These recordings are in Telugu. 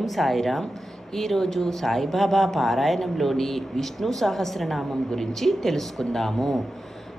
ఓం సాయిరామ్. ఈరోజు సాయిబాబా పారాయణంలోని విష్ణు సహస్రనామం గురించి తెలుసుకుందాము.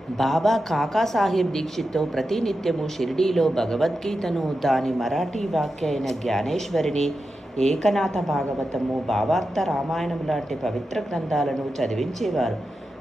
బాబా కాకా సాహిబ్ దీక్షిత్తో ప్రతినిత్యము షిరిడీలో భగవద్గీతను దాని మరాఠీ వాక్య అయిన జ్ఞానేశ్వరిని ఏకనాథ భాగవతము భావార్థ రామాయణం లాంటి పవిత్ర గ్రంథాలను చదివించేవారు.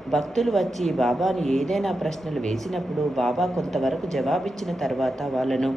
భక్తులు వచ్చి బాబాను ఏదైనా ప్రశ్నలు వేసినప్పుడు బాబా కొంతవరకు జవాబిచ్చిన తర్వాత వాళ్ళను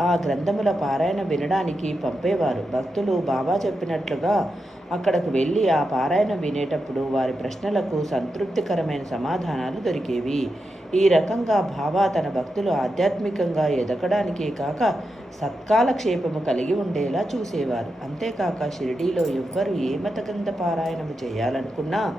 ఆ గ్రంథముల పారాయణ వినడానికి పంపేవారు. భక్తులు బాబా చెప్పినట్లుగా అక్కడకు వెళ్ళి ఆ పారాయణ వినేటప్పుడు వారి ప్రశ్నలకు సంతృప్తికరమైన సమాధానాలు దొరికేవి. ఈ రకంగా బాబా తన భక్తులు ఆధ్యాత్మికంగా ఎదగడానికే కాక సత్కాలక్షేపము కలిగి ఉండేలా చూసేవారు. అంతేకాక షిరిడీలో ఎవ్వరు ఏ మత గ్రంథ పారాయణము చేయాలనుకున్నా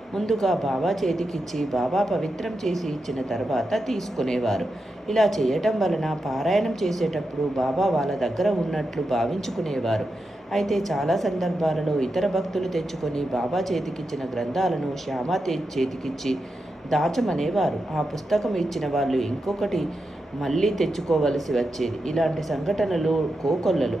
ముందుగా బాబా చేతికిచ్చి బాబా పవిత్రం చేసి ఇచ్చిన తర్వాత తీసుకునేవారు. ఇలా చేయటం వలన పారాయణం చేసేటప్పుడు బాబా వాళ్ళ దగ్గర ఉన్నట్లు భావించుకునేవారు. అయితే చాలా సందర్భాలలో ఇతర భక్తులు తెచ్చుకొని బాబా చేతికిచ్చిన గ్రంథాలను శ్యామా చేతికిచ్చి దాచమనేవారు. ఆ పుస్తకం ఇచ్చిన వాళ్ళు ఇంకొకటి మళ్ళీ తెచ్చుకోవలసి వచ్చేది. ఇలాంటి సంఘటనలు కోకొల్లలు.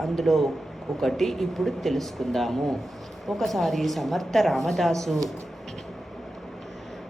అందులో ఒకటి ఇప్పుడు తెలుసుకుందాము. ఒకసారి సమర్థ రామదాసు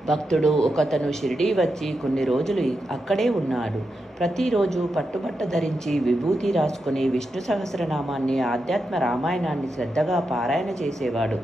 భక్తుడు ఒకతను షిరిడీ వచ్చి కొన్ని రోజులు అక్కడే ఉన్నాడు. ప్రతిరోజు పట్టుబట్ట ధరించి విభూతి రాసుకుని విష్ణు సహస్రనామాన్ని ఆధ్యాత్మ రామాయణాన్ని శ్రద్ధగా పారాయణ చేసేవాడు.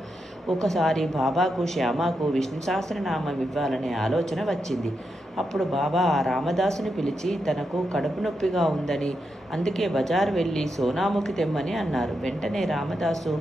ఒకసారి బాబాకు శ్యామకు విష్ణు సహస్రనామం ఇవ్వాలనే ఆలోచన వచ్చింది. అప్పుడు బాబా ఆ రామదాసుని పిలిచి తనకు కడుపు నొప్పిగా ఉందని అందుకే బజారు వెళ్ళి సోనాముఖి తెమ్మని అన్నారు. వెంటనే రామదాసు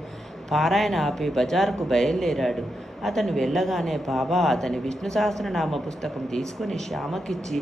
పారాయణ ఆపి బజారుకు బయలుదేరాడు అతను వెళ్ళగానే బాబా అతని విష్ణు సహస్రనామ పుస్తకం తీసుకుని శ్యామకిచ్చి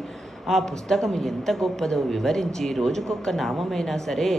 ఆ పుస్తకం ఎంత గొప్పదో వివరించి రోజుకొక్క నామమైనా సరే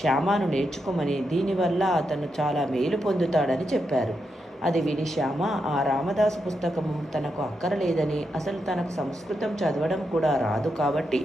శ్యామాను నేర్చుకోమని దీనివల్ల అతను చాలా మేలు పొందుతాడని చెప్పారు. అది విని శ్యామ ఆ రామదాస్ పుస్తకము తనకు అక్కరలేదని అసలు తనకు సంస్కృతం చదవడం కూడా రాదు కాబట్టి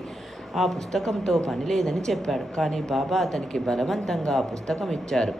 ఆ పుస్తకంతో పని లేదని చెప్పాడు. కానీ బాబా అతనికి బలవంతంగా ఆ పుస్తకం ఇచ్చారు.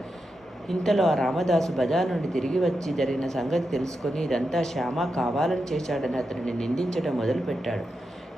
ఇంతలో ఆ రామదాసు బజార్ నుండి తిరిగి వచ్చి జరిగిన సంగతి తెలుసుకొని ఇదంతా శ్యామ కావాలని చేశాడని అతనిని నిందించడం మొదలుపెట్టాడు.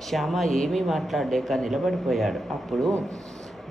శ్యామ ఏమీ మాట్లాడలేక నిలబడిపోయాడు. అప్పుడు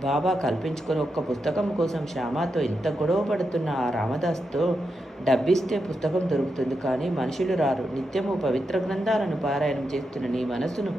బాబా కల్పించుకొని ఒక్క పుస్తకం కోసం శ్యామతో ఇంత గొడవ పడుతున్న ఆ రామదాస్తో డబ్బిస్తే పుస్తకం దొరుకుతుంది కానీ మనుషులు రారు. నిత్యము పవిత్ర గ్రంథాలను పారాయణం చేస్తున్న నీ మనసును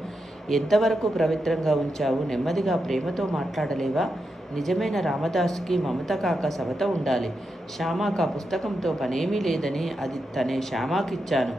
ఎంతవరకు పవిత్రంగా ఉంచావు? నెమ్మదిగా ప్రేమతో మాట్లాడలేవా? నిజమైన రామదాసుకి మమత కాక సమత ఉండాలి. శ్యామాకు ఆ పుస్తకంతో పనేమీ లేదని అది తనే శ్యామాకిచ్చాను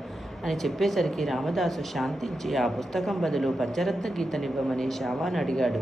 అని చెప్పేసరికి రామదాసు శాంతించి ఆ పుస్తకం బదులు పంచరత్న గీతనివ్వమని శ్యామాను అడిగాడు.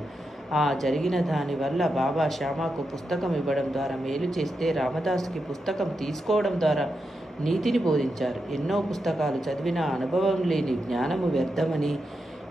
ఆ జరిగిన దాని వల్ల బాబా శ్యామాకు పుస్తకం ఇవ్వడం ద్వారా మేలు చేస్తే రామదాసుకి పుస్తకం తీసుకోవడం ద్వారా నీతిని బోధించారు. ఎన్నో పుస్తకాలు చదివిన అనుభవం లేని జ్ఞానము వ్యర్థమని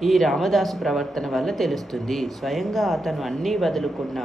ఈ రామదాసు ప్రవర్తన వల్ల తెలుస్తుంది. స్వయంగా అతను అన్నీ వదులుకున్న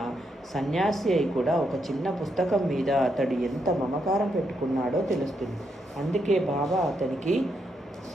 సన్యాసి అయి కూడా ఒక చిన్న పుస్తకం మీద అతడు ఎంత మమకారం పెట్టుకున్నాడో తెలుస్తుంది. అందుకే బాబా అతనికి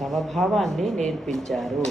సమభావాన్ని నేర్పించారు.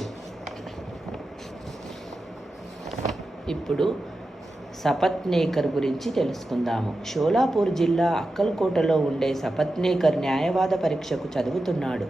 ఇప్పుడు సపత్నేకర్ గురించి తెలుసుకుందాము. షోలాపూర్ జిల్లా అక్కల్కోటలో ఉండే సపత్నేకర్ న్యాయవాద పరీక్షకు చదువుతున్నాడు.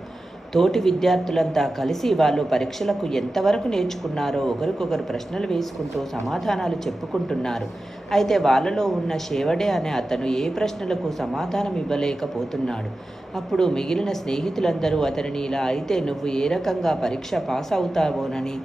తోటి విద్యార్థులంతా కలిసి వాళ్ళు పరీక్షలకు ఎంతవరకు నేర్చుకున్నారో ఒకరికొకరు ప్రశ్నలు వేసుకుంటూ సమాధానాలు చెప్పుకుంటున్నారు. అయితే వాళ్ళలో ఉన్న షేవడే అనే అతను ఏ ప్రశ్నలకు సమాధానం ఇవ్వలేకపోతున్నాడు. అప్పుడు మిగిలిన స్నేహితులందరూ అతనిని ఇలా అయితే నువ్వు ఏ రకంగా పరీక్ష పాస్ అవుతావోనని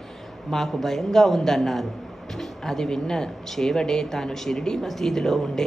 మాకు భయంగా ఉందన్నారు. అది విన్న షేవడే తాను షిరిడీ మసీదులో ఉండే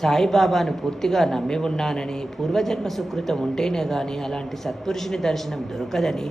సాయిబాబాను పూర్తిగా నమ్మి ఉన్నానని పూర్వజన్మ సుకృతం ఉంటేనే కానీ అలాంటి సత్పురుషుని దర్శనం దొరకదని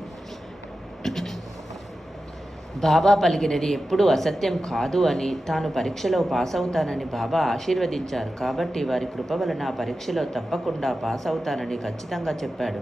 బాబా పలికినది ఎప్పుడూ అసత్యం కాదు అని తాను పరీక్షలో పాస్ అవుతానని బాబా ఆశీర్వదించారు. కాబట్టి వారి కృప వలన పరీక్షలో తప్పకుండా పాస్ అవుతానని ఖచ్చితంగా చెప్పాడు.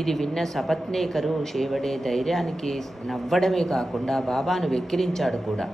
ఇది విన్న సపత్నేకరు షేవడే ధైర్యానికి నవ్వడమే కాకుండా బాబాను వెక్కిరించాడు కూడా.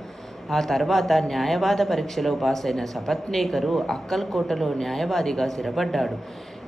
ఆ తర్వాత న్యాయవాద పరీక్షలో పాస్ అయిన సపత్నేకరు అక్కల్కోటలో న్యాయవాదిగా స్థిరపడ్డాడు.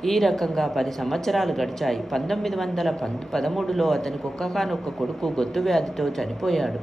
ఈ రకంగా పది సంవత్సరాలు గడిచాయి. పంతొమ్మిది వందల పదమూడులో అతనికి ఒక్కగానొక్క కొడుకు గొత్తు వ్యాధితో చనిపోయాడు.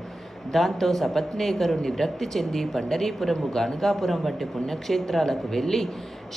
దాంతో సపత్నేకరు నివృత్తి చెంది పండరీపురము గానుగాపురం వంటి పుణ్యక్షేత్రాలకు వెళ్ళి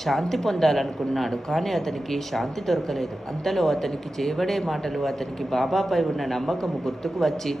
శాంతి పొందాలనుకున్నాడు. కానీ అతనికి శాంతి దొరకలేదు. అంతలో అతనికి చేయబడే మాటలు అతనికి బాబాపై ఉన్న నమ్మకము గుర్తుకు వచ్చి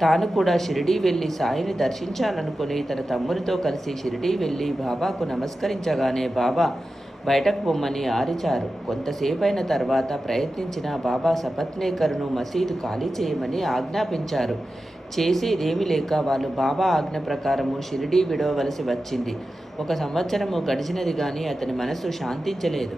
తాను కూడా షిరిడీ వెళ్ళి సాయిని దర్శించాలనుకుని తన తమ్ముడితో కలిసి షిరిడీ వెళ్ళి బాబాకు నమస్కరించగానే బాబా బయటకు పొమ్మని ఆరిచారు. కొంతసేపైన తర్వాత ప్రయత్నించిన బాబా సపత్నేకర్ను మసీదు ఖాళీ చేయమని ఆజ్ఞాపించారు. చేసేదేమీ లేక వాళ్ళు బాబా ఆజ్ఞ ప్రకారము షిరిడీ విడవలసి వచ్చింది. ఒక సంవత్సరము గడిచినది కానీ అతని మనసు శాంతించలేదు.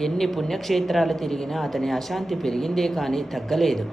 ఎన్ని పుణ్యక్షేత్రాలు తిరిగినా అతని అశాంతి పెరిగిందే కానీ తగ్గలేదు.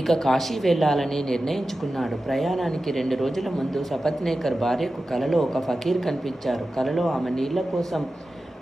ఇక కాశీ వెళ్ళాలని నిర్ణయించుకున్నాడు. ప్రయాణానికి రెండు రోజుల ముందు సపత్నేకర్ భార్యకు కలలో ఒక ఫకీర్ కనిపించారు. కలలో ఆమె నీళ్ళ కోసం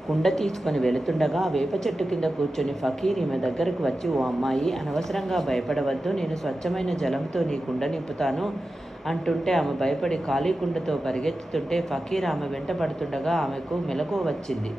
కుండ తీసుకొని వెళుతుండగా వేప చెట్టు కింద కూర్చొని ఫకీర్ ఈమె దగ్గరకు వచ్చి ఓ అమ్మాయి అనవసరంగా భయపడవద్దు నేను స్వచ్ఛమైన జలంతో నీ కుండ నింపుతాను అంటుంటే ఆమె భయపడి ఖాళీ కుండతో పరిగెత్తుతుంటే ఫకీర్ ఆమె వెంట పడుతుండగా ఆమెకు మెలకు వచ్చింది.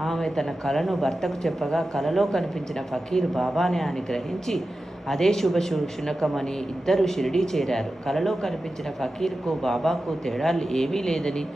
ఆమె తన కలను భర్తకు చెప్పగా కలలో కనిపించిన ఫకీర్ బాబానే అని గ్రహించి అదే శుభ శు- శునకమని ఇద్దరు షిరిడీ చేరారు. కలలో కనిపించిన ఫకీర్కు బాబాకు తేడాలు ఏమీ లేదని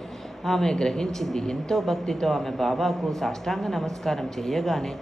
ఆమె గ్రహించింది. ఎంతో భక్తితో ఆమె బాబాకు సాష్టాంగ నమస్కారం చేయగానే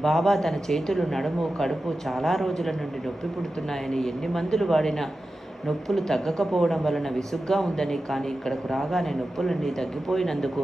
బాబా తన చేతులు నడుము కడుపు చాలా రోజుల నుండి నొప్పి పుడుతున్నాయని ఎన్ని మందులు వాడినా నొప్పులు తగ్గకపోవడం వలన విసుగ్గా ఉందని కానీ ఇక్కడకు రాగానే నొప్పులన్నీ తగ్గిపోయినందుకు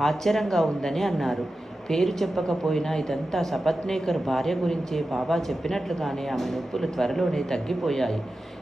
ఆశ్చర్యంగా ఉందని అన్నారు. పేరు చెప్పకపోయినా ఇదంతా సపత్నేకర్ భార్య గురించి బాబా చెప్పినట్లుగానే ఆమె నొప్పులు త్వరలోనే తగ్గిపోయాయి.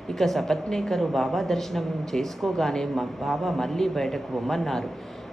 ఇక సపత్నేకరు బాబా దర్శనం చేసుకోగానే బాబా మళ్ళీ బయటకు పొమ్మన్నారు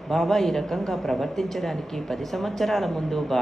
బాబా ఈ రకంగా ప్రవర్తించడానికి పది సంవత్సరాల ముందు బా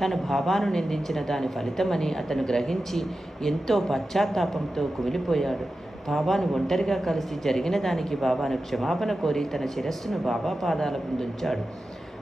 తన బాబాను నిందించిన దాని ఫలితమని అతను గ్రహించి ఎంతో పశ్చాత్తాపంతో కుమిలిపోయాడు. బాబాను ఒంటరిగా కలిసి జరిగిన దానికి బాబాను క్షమాపణ కోరి తన శిరస్సును బాబా పాదాల ముందుంచాడు.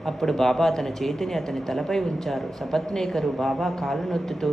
అప్పుడు బాబా తన చేతిని అతని తలపై ఉంచారు. సపత్నేకరు బాబా కాలు నొత్తుతూ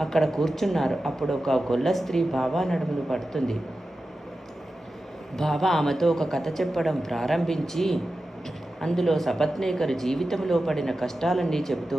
అక్కడ కూర్చున్నారు. అప్పుడు ఒక గొల్ల స్త్రీ బాబా నడుమును పడుతుంది. బాబా ఆమెతో ఒక కథ చెప్పడం ప్రారంభించి అందులో సపత్నేకరు జీవితంలో పడిన కష్టాలన్నీ చెబుతూ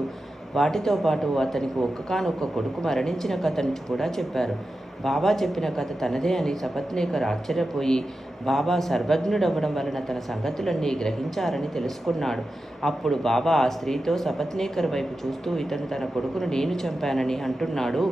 వాటితో పాటు అతనికి ఒక్కకానొక్క కొడుకు మరణించిన కథను కూడా చెప్పారు. బాబా చెప్పిన కథ తనదే అని సపత్నేకర్ ఆశ్చర్యపోయి బాబా సర్వజ్ఞుడవ్వడం వలన తన సంగతులన్నీ గ్రహించారని తెలుసుకున్నాడు. అప్పుడు బాబా ఆ స్త్రీతో సపత్నేకర్ వైపు చూస్తూ ఇతను తన కొడుకును నేను చంపానని అంటున్నాడు.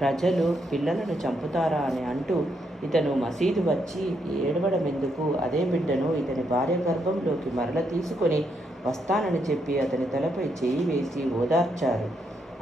ప్రజలు పిల్లలను చంపుతారా అని అంటూ ఇతను మసీదు వచ్చి ఏడవడం ఎందుకు అదే బిడ్డను ఇతని భార్య గర్భంలోకి మరల తీసుకొని వస్తానని చెప్పి అతని తలపై చేయి వేసి ఓదార్చారు.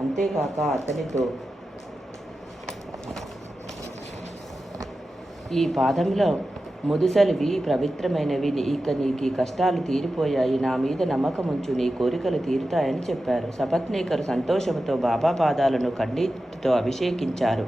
అంతేకాక అతనితో ఈ పాదంలో ముదుసలివి పవిత్రమైనవి నీ- ఇక నీకు కష్టాలు తీరిపోయాయి. నా మీద నమ్మకముంచు నీ కోరికలు తీరుతాయని చెప్పారు. సపత్నేకరు సంతోషంతో బాబా పాదాలను కండితో అభిషేకించారు.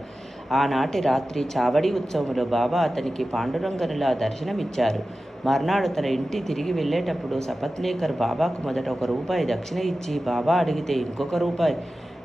ఆనాటి రాత్రి చావడి ఉత్సవంలో బాబా అతనికి పాండురంగనులా దర్శనమిచ్చారు. మర్నాడు తన ఇంటి తిరిగి వెళ్ళేటప్పుడు సపత్నేకర్ బాబాకు మొదట ఒక రూపాయి దక్షిణ ఇచ్చి బాబా అడిగితే ఇంకొక రూపాయి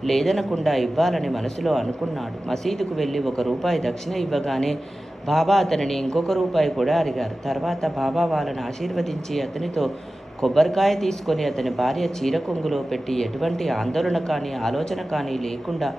లేదనకుండా ఇవ్వాలని మనసులో అనుకున్నాడు. మసీదుకు వెళ్ళి ఒక రూపాయి దక్షిణ ఇవ్వగానే బాబా అతనిని ఇంకొక రూపాయి కూడా అడిగారు. తర్వాత బాబా వాళ్ళని ఆశీర్వదించి అతనితో కొబ్బరికాయ తీసుకొని అతని భార్య చీర కొంగులో పెట్టి ఎటువంటి ఆందోళన కానీ ఆలోచన కానీ లేకుండా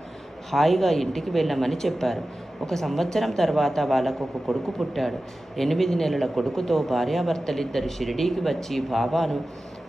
హాయిగా ఇంటికి వెళ్ళమని చెప్పారు. ఒక సంవత్సరం తర్వాత వాళ్ళకు ఒక కొడుకు పుట్టాడు. ఎనిమిది నెలల కొడుకుతో భార్యాభర్తలిద్దరు షిరిడీకి వచ్చి బాబాను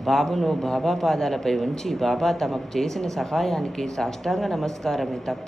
బాబును బాబా పాదాలపై ఉంచి బాబా తమకు చేసిన సహాయానికి సాష్టాంగ నమస్కారమే తప్ప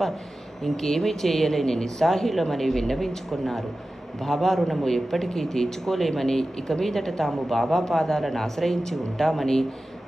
ఇంకేమీ చేయలేని నిస్సాహిలమని విన్నవించుకున్నారు. బాబా రుణము ఎప్పటికీ తీర్చుకోలేమని ఇక మీదట తాము బాబా పాదాలను ఆశ్రయించి ఉంటామని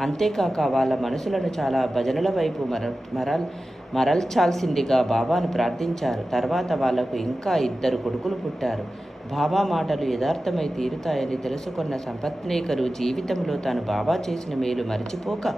అంతేకాక వాళ్ళ మనసులను చాలా భజనల వైపు మర మరల్ మరల్చాల్సిందిగా బాబాను ప్రార్థించారు. తర్వాత వాళ్ళకు ఇంకా ఇద్దరు కొడుకులు పుట్టారు. బాబా మాటలు యథార్థమై తీరుతాయని తెలుసుకున్న సంపత్నేకరు జీవితంలో తాను బాబా చేసిన మేలు మరిచిపోక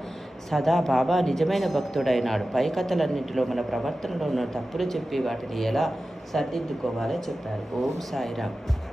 సదా బాబా నిజమైన భక్తుడైనాడు. పై కథలన్నింటిలో మన ప్రవర్తనలో ఉన్న తప్పులు చెప్పి వాటిని ఎలా సర్దిద్దుకోవాలో చెప్పారు. ఓం సాయిరామ్.